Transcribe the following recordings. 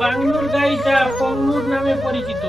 বাংলুর গাই যা পঙ্গুর নামে পরিচিত।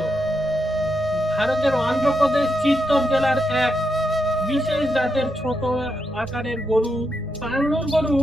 ভারতের অন্ধ্রপ্রদেশ চিত্তর জেলার এক বিশেষ জাতের ছোট আকারের গরু পাংনুর গরু।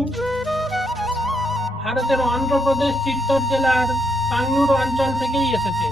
ভারতের অন্ধ্রপ্রদেশ চিত্তর জেলার পাংনুর অঞ্চল থেকেই এসেছে,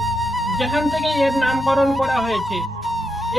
যেখান থেকে এর নামকরণ করা হয়েছে।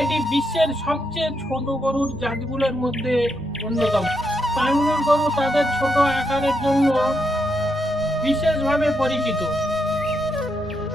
এটি বিশ্বের সবচেয়ে ছোট গরুর জাতগুলোর মধ্যে অন্যতম। পাংনুর গরু তাদের ছোট আকারের জন্য বিশেষভাবে পরিচিত।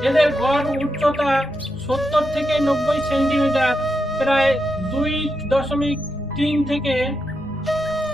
এদের গড় উচ্চতা সত্তর থেকে নব্বই সেন্টিমিটার, প্রায় দুই দশমিক তিন থেকে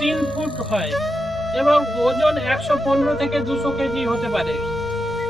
তিন ফুট হয় এবং ওজন একশো পনেরো থেকে দুশো কেজি হতে পারে।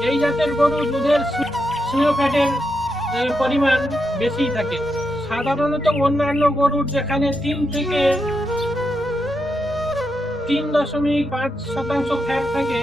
এই জাতের গরু দুধের স্নেহ ফ্যাটের পরিমাণ বেশি থাকে। সাধারণত অন্যান্য গরুর যেখানে তিন থেকে তিন দশমিক পাঁচ শতাংশ ফ্যাট থাকে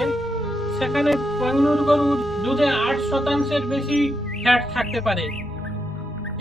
সেখানে পাংনুর গরুর দুধে আট শতাংশের বেশি ফ্যাট থাকতে পারে।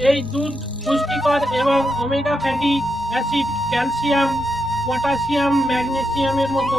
এই দুধ পুষ্টিকর এবং omega fatty acid calcium potassium ম্যাগনেসিয়ামের মতো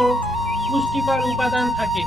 পুষ্টিকর উপাদান থাকে।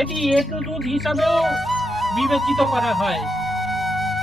এটি এটু দুধ হিসাবেও বিবেচিত করা হয়।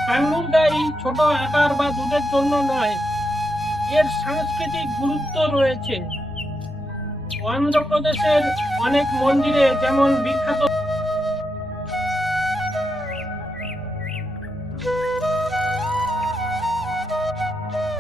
পাঙ্গুর গাই ছোট আকার বা দুধের জন্য নয়, এর সাংস্কৃতিক গুরুত্ব রয়েছে। অন্ধ্রপ্রদেশের অনেক মন্দিরে যেমন বিখ্যাত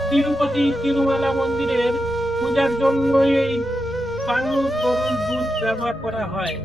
তিরুপতি তিরুমালা মন্দিরের পূজার জন্য এই পাঙ্গু তরুণ দুধ ব্যবহার করা হয়।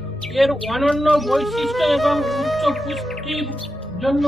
এর অনন্য বৈশিষ্ট্য এবং উচ্চ পুষ্টির জন্য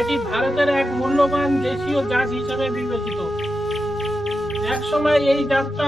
এটি ভারতের এক মূল্যবান দেশীয় জাত হিসেবে বিবেচিত। একসময় এই জাতটা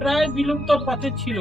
প্রায় বিলুপ্ত পথে ছিল।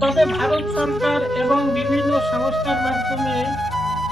তবে ভারত সরকার এবং বিভিন্ন সংস্থার মাধ্যমে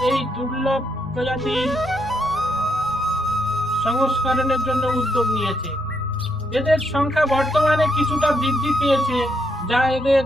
এই দুর্লভ প্রজাতির সংস্করণের জন্য উদ্যোগ নিয়েছে। এদের সংখ্যা বর্তমানে কিছুটা বৃদ্ধি পেয়েছে, যা এদের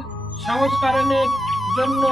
সংস্করণের জন্য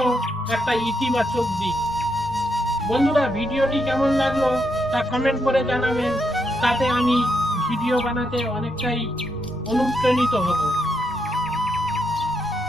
একটা ইতিবাচক দিক। বন্ধুরা, ভিডিওটি কেমন লাগল তা কমেন্ট করে জানাবেন। তাতে আমি ভিডিও বানাতে অনেকটাই অনুপ্রাণিত হব।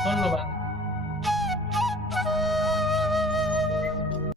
ধন্যবাদ।